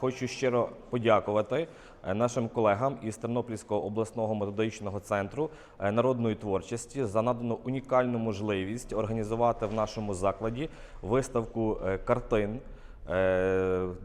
хочу щиро подякувати е, нашим колегам із Тернопільського обласного методичного центру е, народної творчості за надану унікальну можливість організувати в нашому закладі виставку е, картин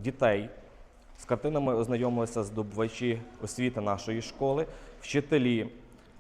дітей. З картинами ознайомилися здобувачі освіти нашої школи, вчителі.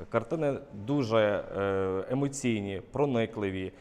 Картини дуже емоційні, проникливі,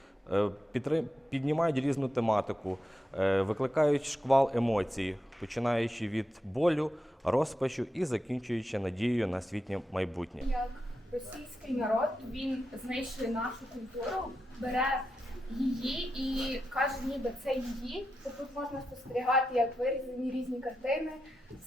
піднімають різну тематику, е, викликають шквал емоцій, починаючи від болю, розпачу і закінчуючи надією на світнє майбутнє. як російський народ він знищує нашу культуру, бере її і каже, ніби це її. То тут можна спостерігати, як вирізані різні картини,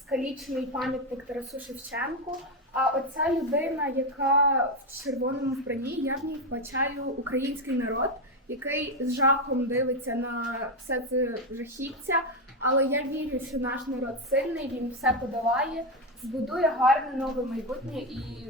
скалічений пам'ятник Тарасу Шевченку. А оця людина, яка в червоному вбранні, я в ній вбачаю український народ, який з жахом дивиться на все це жахіття. Але я вірю, що наш народ сильний, він все подолає, збудує гарне нове майбутнє і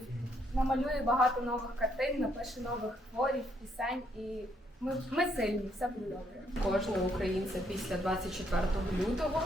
намалює багато нових картин, напише нових творів, пісень. І ми, ми сильні, все буде добре. кожного українця після 24 лютого.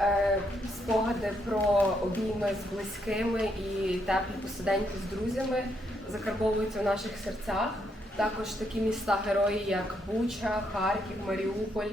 Е, Спогади про обійми з близькими і теплі посиденьки з друзями закарбовуються в наших серцях. Також такі міста герої, як Буча, Харків, Маріуполь,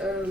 е,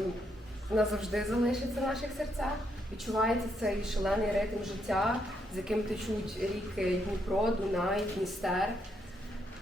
назавжди залишаться в наших серцях. Відчувається цей шалений ритм життя, з яким течуть ріки Дніпро, Дунай, Дністер.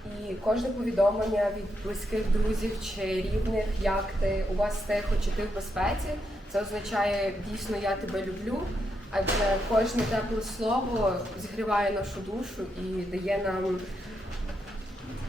І кожне повідомлення від близьких друзів чи рідних, як ти у вас тихо, чи ти в безпеці, це означає дійсно я тебе люблю. Адже кожне тепле слово зігріває нашу душу і дає нам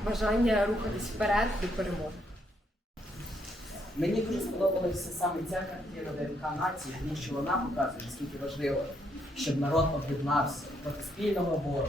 бажання рухатись вперед до перемоги. Мені дуже сподобалася саме ця картина ДНК нації, тому що вона показує, наскільки важливо, щоб народ об'єднався проти спільного ворога.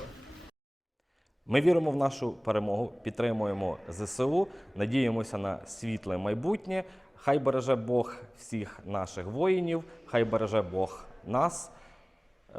Ми віримо в нашу перемогу, підтримуємо ЗСУ, надіємося на світле майбутнє. Хай береже Бог всіх наших воїнів, хай береже Бог нас.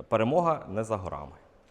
Перемога не за горами.